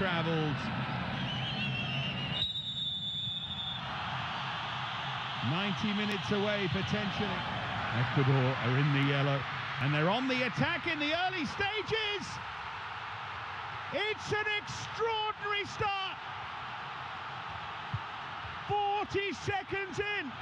travelled. Ninety minutes away potentially. Ecuador are in the yellow, and they're on the attack in the early stages. It's an extraordinary start. 40 seconds in.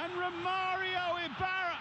And Romario Ibarra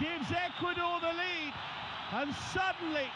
gives Ecuador the lead. And suddenly,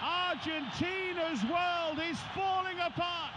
Argentina's world is falling apart.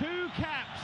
Two caps.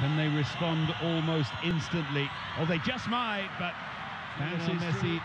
Can they respond almost instantly? Oh, they just might, but Lionel Messi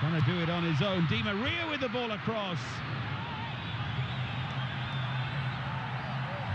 trying to do it on his own. Di Maria with the ball across.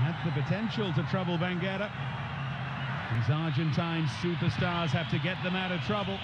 Had the potential to trouble Banguera. These Argentine superstars have to get them out of trouble.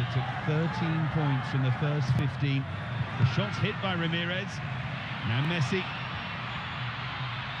They took 13 points from the first 15. The shots hit by Ramirez. Now Messi.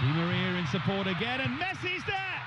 Di Maria in support again, and Messi's there!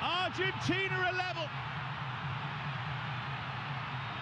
Argentina are level.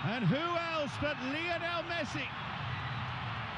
And who else but Lionel Messi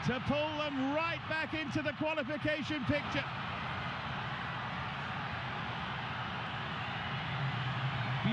to pull them right back into the qualification picture.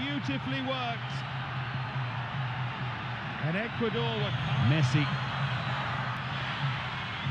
Beautifully worked. And Ecuador were Messi.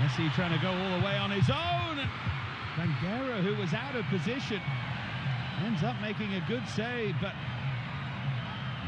Messi trying to go all the way on his own. And Banguera, who was out of position, ends up making a good save, but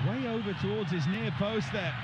way over towards his near post there.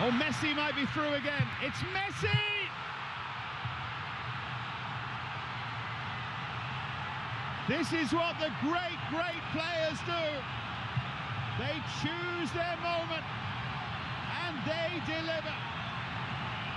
Oh, Messi might be through again. It's Messi! This is what the great, great players do. They choose their moment and they deliver.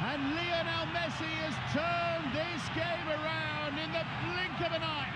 And Lionel Messi has turned this game around in the blink of an eye.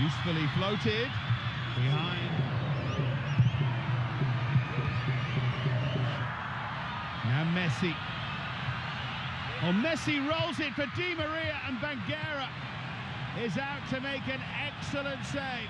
Usefully floated behind. Now Messi. Oh, Messi rolls it for Di Maria and Banguera is out to make an excellent save.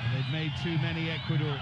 And they've made too many Ecuador.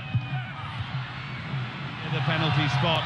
In the penalty spot,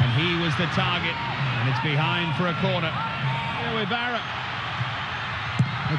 and he was the target, and it's behind for a corner. Here Ibarra.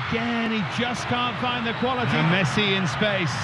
Again, he just can't find the quality. And Messi in space.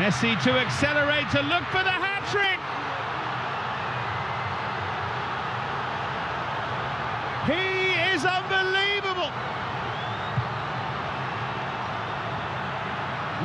Messi to accelerate, to look for the hat-trick. He is unbelievable.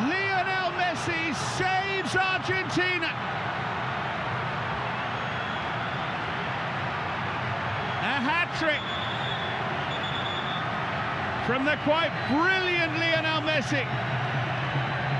Lionel Messi saves Argentina. A hat-trick from the quite brilliant Lionel Messi.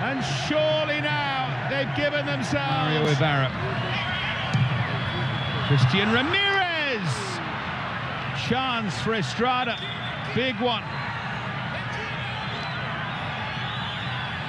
And surely now they've given themselves... Mario Ibarra. Christian Ramirez. Chance for Estrada. Big one.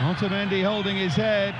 Otamendi holding his head.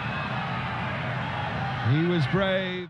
He was brave.